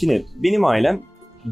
Şimdi benim ailem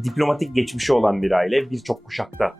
diplomatik geçmişi olan bir aile. Birçok kuşakta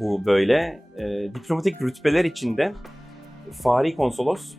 bu böyle. Ee, diplomatik rütbeler içinde Fahri Konsolos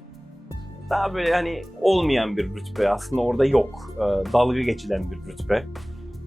daha böyle hani olmayan bir rütbe. Aslında orada yok. Ee, dalga geçilen bir rütbe.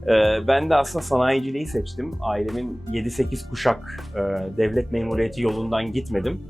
Ee, ben de aslında sanayiciliği seçtim. Ailemin 7-8 kuşak e, devlet memuriyeti yolundan gitmedim.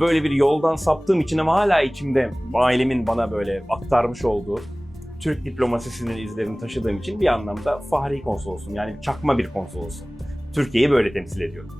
Böyle bir yoldan saptığım için ama hala içimde ailemin bana böyle aktarmış olduğu Türk diplomasisinin izlerini taşıdığım için bir anlamda fahri konsolosum. Yani çakma bir konsolosum. Türkiye'yi böyle temsil ediyorum.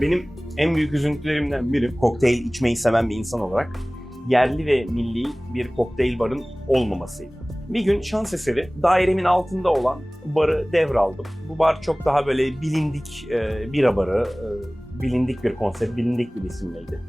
Benim en büyük üzüntülerimden biri kokteyl içmeyi seven bir insan olarak yerli ve milli bir kokteyl barın olmamasıydı. Bir gün şans eseri dairemin altında olan barı devraldım. Bu bar çok daha böyle bilindik e, bira barı, e, bilindik bir konsept, bilindik bir isimleydi.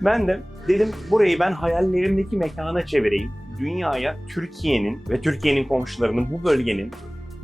Ben de dedim burayı ben hayallerimdeki mekana çevireyim. Dünyaya Türkiye'nin ve Türkiye'nin komşularının bu bölgenin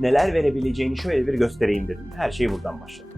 neler verebileceğini şöyle bir göstereyim dedim. Her şey buradan başladı.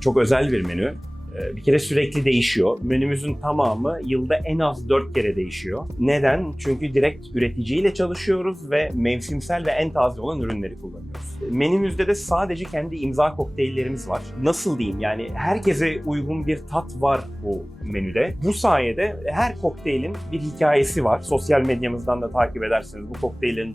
Çok özel bir menü. Ee, Bir kere sürekli değişiyor. Menümüzün tamamı yılda en az 4 kere değişiyor. Neden? Çünkü direkt üreticiyle çalışıyoruz ve mevsimsel ve en taze olan ürünleri kullanıyoruz. Menümüzde de sadece kendi imza kokteyllerimiz var. Nasıl diyeyim yani herkese uygun bir tat var bu menüde. Bu sayede her kokteylin bir hikayesi var. Sosyal medyamızdan da takip ederseniz bu kokteyllerin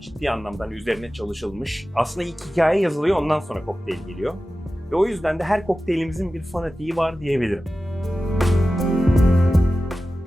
ciddi anlamda hani üzerine çalışılmış. Aslında ilk hikaye yazılıyor ondan sonra kokteyl geliyor. Ve o yüzden de her kokteylimizin bir fanatiği var diyebilirim.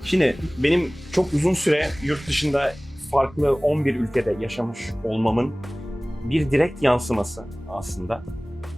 Şimdi benim çok uzun süre yurt dışında farklı 11 ülkede yaşamış olmamın bir direkt yansıması aslında.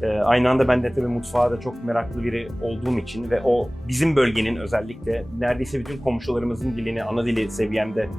Ee, aynı anda ben de tabii mutfağa da çok meraklı biri olduğum için ve o bizim bölgenin özellikle neredeyse bütün komşularımızın dilini ana dili seviyemde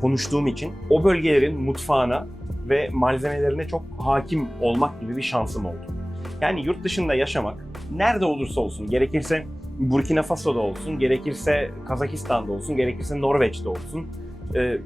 konuştuğum için o bölgelerin mutfağına ve malzemelerine çok hakim olmak gibi bir şansım oldu. Yani yurt dışında yaşamak nerede olursa olsun, gerekirse Burkina Faso'da olsun, gerekirse Kazakistan'da olsun, gerekirse Norveç'te olsun e,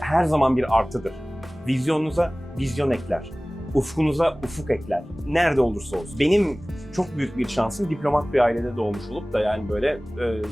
her zaman bir artıdır. Vizyonunuza vizyon ekler. Ufkunuza ufuk ekler. Nerede olursa olsun. Benim çok büyük bir şansım diplomat bir ailede doğmuş olup da yani böyle e,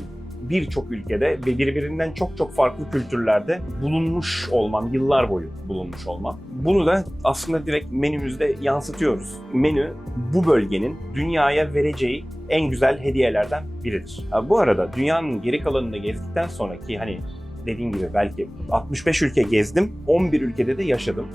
birçok ülkede ve birbirinden çok çok farklı kültürlerde bulunmuş olmam, yıllar boyu bulunmuş olmam. Bunu da aslında direkt menümüzde yansıtıyoruz. Menü bu bölgenin dünyaya vereceği en güzel hediyelerden biridir. Bu arada dünyanın geri kalanını gezdikten sonraki hani dediğim gibi belki 65 ülke gezdim, 11 ülkede de yaşadım.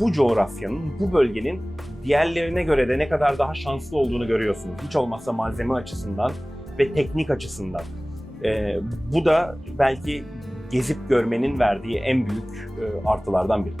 Bu coğrafyanın, bu bölgenin diğerlerine göre de ne kadar daha şanslı olduğunu görüyorsunuz. Hiç olmazsa malzeme açısından ve teknik açısından. Ee, bu da belki gezip görmenin verdiği en büyük e, artılardan biri.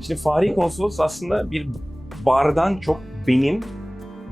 Şimdi Fahri Konsolos aslında bir bardan çok benim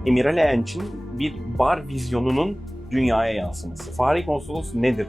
Emir Ali Enç'in bir bar vizyonunun dünyaya yansıması. Fahri Konsolos nedir?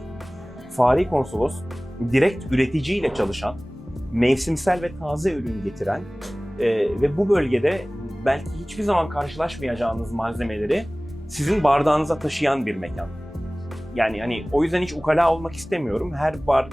Fahri Konsolos direkt üreticiyle çalışan, mevsimsel ve taze ürün getiren e, ve bu bölgede belki hiçbir zaman karşılaşmayacağınız malzemeleri sizin bardağınıza taşıyan bir mekan. Yani hani o yüzden hiç ukala olmak istemiyorum. Her bar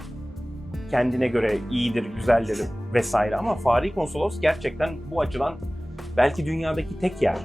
kendine göre iyidir, güzeldir vesaire ama Fahri Konsolos gerçekten bu açıdan belki dünyadaki tek yer.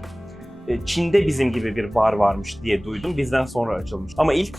E, Çin'de bizim gibi bir bar varmış diye duydum. Bizden sonra açılmış. Ama ilk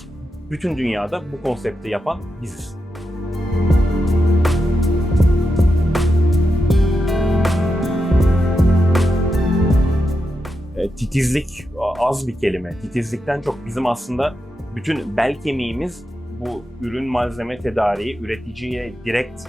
bütün dünyada bu konsepti yapan biziz. Titizlik az bir kelime. Titizlikten çok bizim aslında bütün bel kemiğimiz bu ürün malzeme tedariği, üreticiye direkt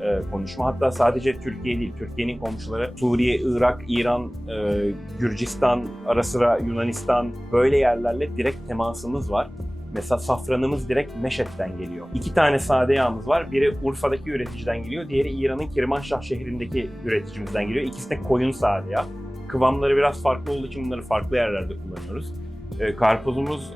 e, konuşma. Hatta sadece Türkiye değil, Türkiye'nin komşuları Suriye, Irak, İran, e, Gürcistan, ara sıra Yunanistan böyle yerlerle direkt temasımız var. Mesela safranımız direkt Meşet'ten geliyor. İki tane sade yağımız var. Biri Urfa'daki üreticiden geliyor. Diğeri İran'ın Kirmanşah şehrindeki üreticimizden geliyor. İkisi de koyun sade yağ. Kıvamları biraz farklı olduğu için bunları farklı yerlerde kullanıyoruz. E, karpuzumuz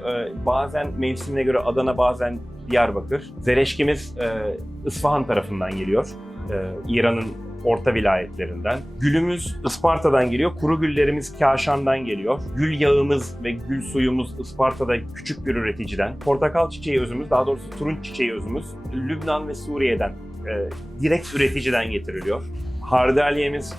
e, bazen mevsimine göre Adana bazen Diyarbakır. Zereşkimiz e, İsfahan tarafından geliyor. E, İran'ın orta vilayetlerinden. Gülümüz Isparta'dan geliyor. Kuru güllerimiz Kaşan'dan geliyor. Gül yağımız ve gül suyumuz Isparta'da küçük bir üreticiden. Portakal çiçeği özümüz, daha doğrusu turunç çiçeği özümüz Lübnan ve Suriye'den e, direkt üreticiden getiriliyor. Hardaliyemiz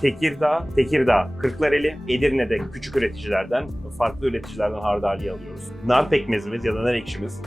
Tekirdağ, Tekirdağ, Kırklareli, Edirne'de küçük üreticilerden, farklı üreticilerden hardaliye alıyoruz. Nar pekmezimiz ya da nar ekşimiz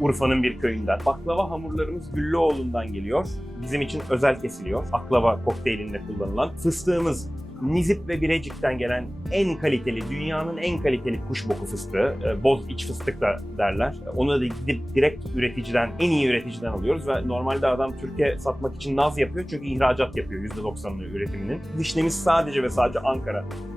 Urfa'nın bir köyünden. Baklava hamurlarımız Güllüoğlu'ndan geliyor. Bizim için özel kesiliyor. Baklava kokteylinde kullanılan. Fıstığımız Nizip ve Birecik'ten gelen en kaliteli, dünyanın en kaliteli kuşboku fıstığı. e, Boz iç fıstık da derler. Onu da gidip direkt üreticiden, en iyi üreticiden alıyoruz ve normalde adam Türkiye satmak için naz yapıyor çünkü ihracat yapıyor %90'ını üretiminin. Vişnemiz sadece ve sadece Ankara.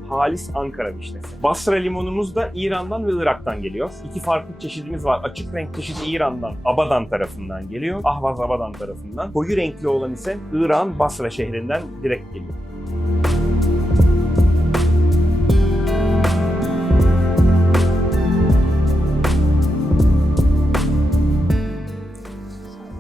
Halis Ankara vişnesi. Basra limonumuz da İran'dan ve Irak'tan geliyor. İki farklı çeşidimiz var. Açık renk çeşidi İran'dan, Abadan tarafından geliyor. Ahvaz Abadan tarafından. Koyu renkli olan ise İran Basra şehrinden direkt geliyor.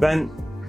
Ben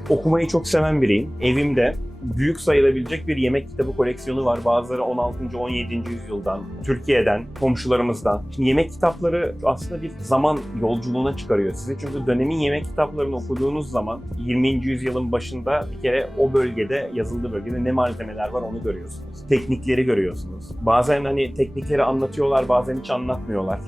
okumayı çok seven biriyim. Evimde büyük sayılabilecek bir yemek kitabı koleksiyonu var. Bazıları 16. 17. yüzyıldan, Türkiye'den, komşularımızdan. Şimdi yemek kitapları aslında bir zaman yolculuğuna çıkarıyor sizi. Çünkü dönemin yemek kitaplarını okuduğunuz zaman 20. yüzyılın başında bir kere o bölgede, yazıldığı bölgede ne malzemeler var onu görüyorsunuz. Teknikleri görüyorsunuz. Bazen hani teknikleri anlatıyorlar, bazen hiç anlatmıyorlar.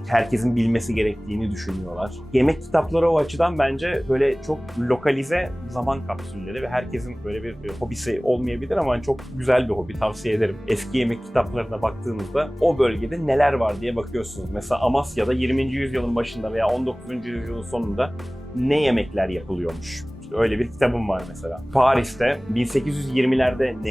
Herkesin bilmesi gerektiğini düşünüyorlar. Yemek kitapları o açıdan bence böyle çok lokalize zaman kapsülleri ve herkesin böyle bir hobisi olmayabilir ama hani çok güzel bir hobi tavsiye ederim. Eski yemek kitaplarına baktığınızda o bölgede neler var diye bakıyorsunuz. Mesela Amasya'da 20. yüzyılın başında veya 19. yüzyılın sonunda ne yemekler yapılıyormuş. Öyle bir kitabım var mesela. Paris'te 1820'lerde ne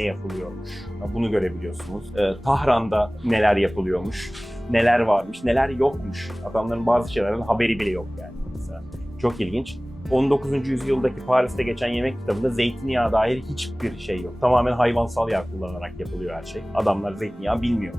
yapılıyormuş. Bunu görebiliyorsunuz. Ee, Tahran'da neler yapılıyormuş. Neler varmış, neler yokmuş. Adamların bazı şeylerin haberi bile yok yani mesela. Çok ilginç. 19. yüzyıldaki Paris'te geçen yemek kitabında zeytinyağı dair hiçbir şey yok. Tamamen hayvansal yağ kullanarak yapılıyor her şey. Adamlar zeytinyağı bilmiyor.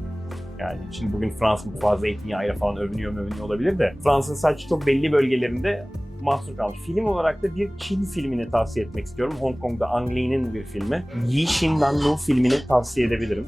Yani şimdi bugün Fransız mutfağı zeytinyağıyla falan övünüyor övünüyor olabilir de Fransa'nın sadece çok belli bölgelerinde mahsur kalmış. Film olarak da bir Çin filmini tavsiye etmek istiyorum. Hong Kong'da Ang Lee'nin bir filmi. Yi Shin Nan Lu filmini tavsiye edebilirim.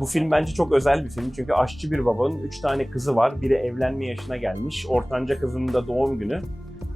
Bu film bence çok özel bir film çünkü aşçı bir babanın 3 tane kızı var. Biri evlenme yaşına gelmiş. Ortanca kızının da doğum günü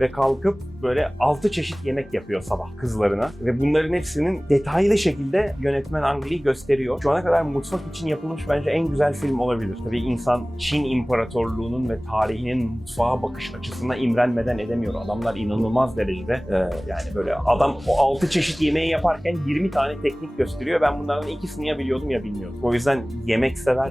ve kalkıp böyle 6 çeşit yemek yapıyor sabah kızlarına. Ve bunların hepsinin detaylı şekilde yönetmen Ang gösteriyor. Şu ana kadar mutfak için yapılmış bence en güzel film olabilir. Tabii insan Çin İmparatorluğu'nun ve tarihinin mutfağa bakış açısına imrenmeden edemiyor. Adamlar inanılmaz derecede e, yani böyle adam o 6 çeşit yemeği yaparken 20 tane teknik gösteriyor. Ben bunlardan ikisini ya biliyordum ya bilmiyordum. O yüzden yemek sever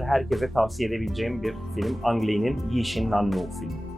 herkese tavsiye edebileceğim bir film Ang Lee'nin Yishin Nanlu filmi.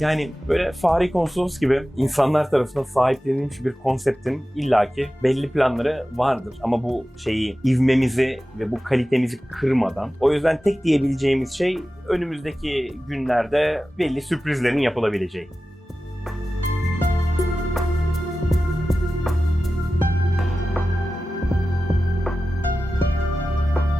Yani böyle Fahri Konsolos gibi insanlar tarafından sahiplenilmiş bir konseptin illaki belli planları vardır. Ama bu şeyi, ivmemizi ve bu kalitemizi kırmadan. O yüzden tek diyebileceğimiz şey önümüzdeki günlerde belli sürprizlerin yapılabileceği.